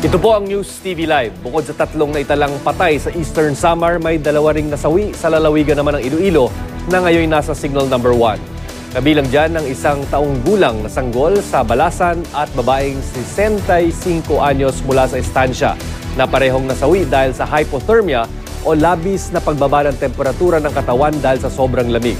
Ito po ang News TV Live. Bukod sa tatlong naitalang patay sa Eastern Samar, may dalawa ring nasawi sa lalawigan naman ng Iloilo na ngayon nasa signal number 1. Kabilang dyan ng isang taong gulang na sanggol sa Balasan at babaeng 65 anyos mula sa estansya na parehong nasawi dahil sa hypothermia o labis na pagbaba ng temperatura ng katawan dahil sa sobrang lamig.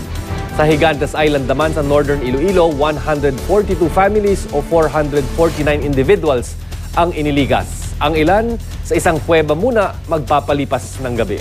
Sa Higantes Island naman sa Northern Iloilo, 142 families o 449 individuals ang iniligas. Ang ilan sa isang kuweba muna magpapalipas ng gabi.